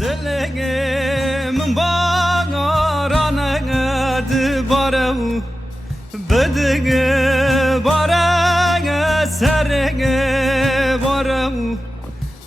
Dilim bağırana dıbarım Bıdığı barana sarığı varım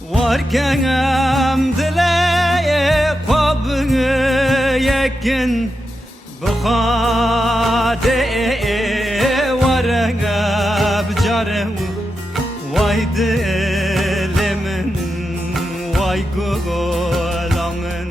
Varken dileye kabını yekin. Bıhade varana bcarım Vay dilimin vay gulamın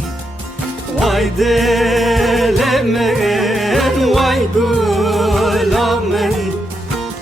Vay dilimin vay gulamın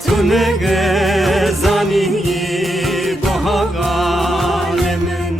Tunu gızani bu halimin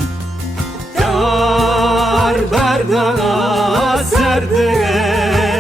Dar berdağa serdi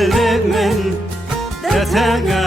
elimin Detene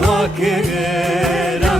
vakırım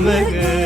gırımın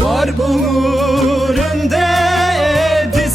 Var bu rende edi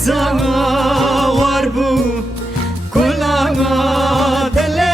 Var bu kulağına dele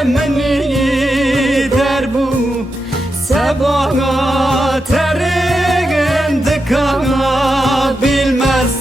emni der bu. Sabaha terinde kana bilmez.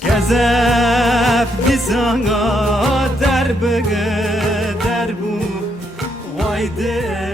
Gezef bir der bu der bu. Vay der